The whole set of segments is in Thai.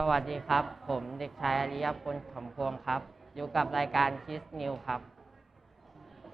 สวัสดีครับ ผมเด็กชายอริยพลขำพวงครับ อยู่กับรายการคิสนิวครับ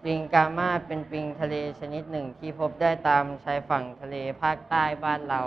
ปิงกามาเป็นปิงทะเลชนิดหนึ่งที่พบได้ตามชายฝั่งทะเลภาคใต้บ้านเรา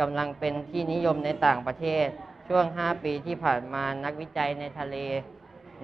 กำลังเป็นที่นิยมในต่างประเทศ ช่วง 5 ปีที่ผ่านมานักวิจัยในทะเล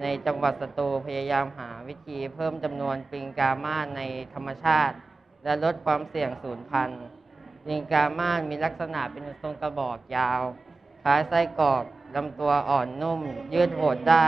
ในจังหวัดสตูพยายามหาวิธีเพิ่มจำนวนปิงกามาในธรรมชาติ และลดความเสี่ยงสูญพันธุ์ลิงกามามีลักษณะเป็นทรงกระบอกยาว ล้ายไส้กรอกลำตัวอ่อนนุ่ม ยืดโหดได้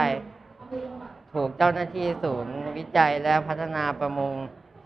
ถูกเจ้าหน้าที่ศูนย์วิจัยและพัฒนาประมง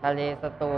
ทะเลสตู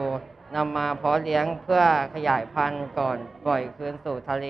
นำมาเพาะเลี้ยงเพื่อขยายพันธุ์ก่อนปล่อยคืนสู่ทะเล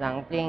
หลังปลิง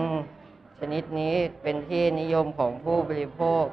ชนิดนี้เป็นที่นิยมของผู้บริโภค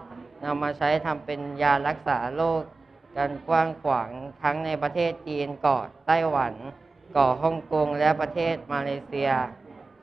นำมาใช้ทำเป็นยารักษาโรคกันกว้างขวางทั้งในประเทศจีนเกาะไต้หวัน เกาะฮ่องกงและประเทศมาเลเซีย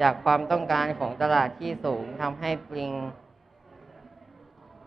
จากความต้องการของตลาดที่สูงทำให้ปลิง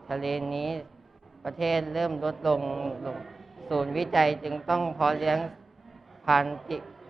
ทะเลนี้ประเทศเริ่มลดลงลง ศูนย์วิจัยจึงต้องเพาะเลี้ยงพันธุ์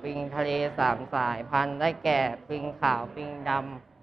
ปลิงทะเลสามสายพันธุ์ได้แก่ปลิงขาวปลิงด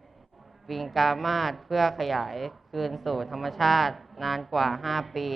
ำปลิงกามาศเพื่อขยายคืนสู่ธรรมชาตินานกว่า 5 ปี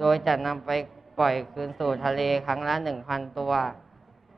โดยจะนำไปปล่อยคืนสู่ทะเลครั้งละ 1,000 ตัว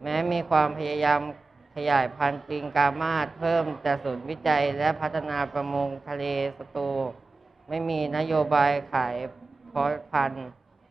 แม้มีความพยายาม ขยายพันธุ์ปิงกามาศเพิ่มแต่ศูนย์วิจัยและพัฒนาประมงทะเลสตู ไม่มีนโยบายขายเพาะพันธุ์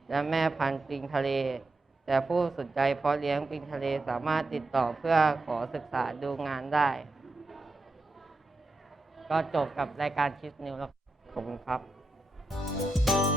และแม่พันธุ์ปิงทะเล แต่ผู้สนใจเพาะเลี้ยงปิงทะเลสามารถติดต่อเพื่อขอศึกษาดูงานได้ ก็จบกับรายการคิสนิวแล้วขอบคุณครับ